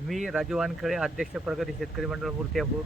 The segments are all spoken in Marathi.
मी राजू वानखळे अध्यक्ष प्रगती शेतकरी मंडळ मूर्त्यापूर.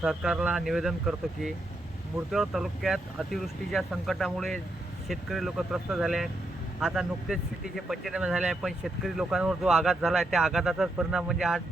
सरकारला निवेदन करतो की मूर्तिजापूर तालुक्यात अतिवृष्टीच्या संकटामुळे शेतकरी लोक त्रस्त झाले आहेत. आता नुकतेच शेतीचे पंचनामे झाले आहे पण शेतकरी लोकांवर जो आघात झाला आहे त्या आघाताचाच परिणाम म्हणजे आज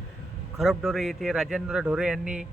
खरपडोरे येथे राजेंद्र ढोरे यांनी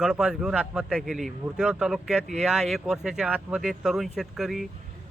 गळपास घेऊन आत्महत्या केली. मूर्तिजापूर तालुक्यात या एक वर्षाच्या आतमध्ये तरुण शेतकरी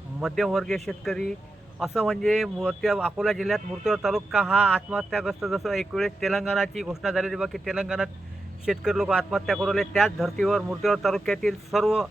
मध्यमवर्गीय शेतकरी असं म्हणजे मूर्ती अकोला जिल्ह्यात मूर्तीवर तालुका हा आत्महत्याग्रस्त. जसं एक वेळेस तेलंगणाची घोषणा झालेली होती बा की तेलंगणात शेतकरी लोक आत्महत्या करवले त्याच धर्तीवर मूर्तीवर तालुक्यातील सर्व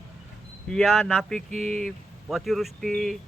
या नापिकी अतिवृष्टी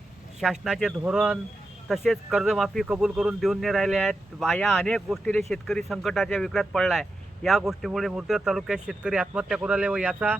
शासनाचे धोरण तसेच कर्जमाफी कबूल करून देऊन नाही राहिले आहेत. या अनेक गोष्टीने शेतकरी संकटाच्या विक्रात पडला आहे या गोष्टीमुळे मूर्तीवर तालुक्यात शेतकरी आत्महत्या करू लागले व याचा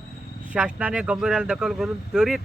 शासनाने गंभीराने दखल करून त्वरित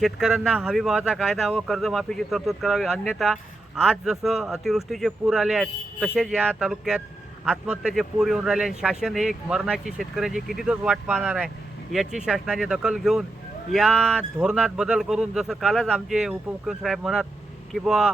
शेतकऱ्यांना हमीभावाचा कायदा व कर्जमाफीची तरतूद करावी. अन्यथा आज जसं अतिवृष्टीचे पूर आले आहेत तसेच या तालुक्यात आत्महत्येचे पूर येऊन राहिले आणि शासन हे मरणाची शेतकऱ्याची किती दिवस वाट पाहणार आहे याची शासनाने दखल घेऊन या धोरणात बदल करून जसं कालच आमचे उपमुख्यमंत्री साहेब म्हणत की बुवा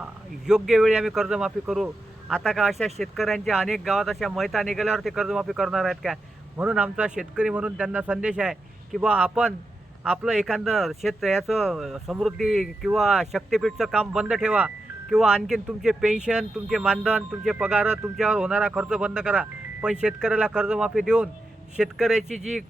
योग्य वेळी आम्ही कर्जमाफी करू. आता का अशा शेतकऱ्यांच्या अनेक गावात अशा मैता निघाल्यावर ते कर्जमाफी करणार आहेत काय म्हणून आमचा शेतकरी म्हणून त्यांना संदेश आहे की बुवा आपण आपलं एखादं शेत याचं समृद्धी किंवा शक्तीपीठचं काम बंद ठेवा. किंवा आणखीन तुमचे पेन्शन तुमचे मानधन तुमचे पगार तुमच्यावर होणारा खर्च बंद करा. पण शेतकऱ्याला कर्जमाफी देऊन शेतकऱ्याची जी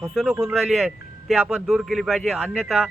फसवणूक होऊन राहिली आहे ते आपण दूर केली पाहिजे. अन्यथा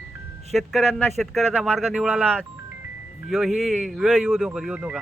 शेतकऱ्यांना शेतकऱ्याचा मार्ग निवडायला यो ही वेळ येऊ देऊ येऊ नका.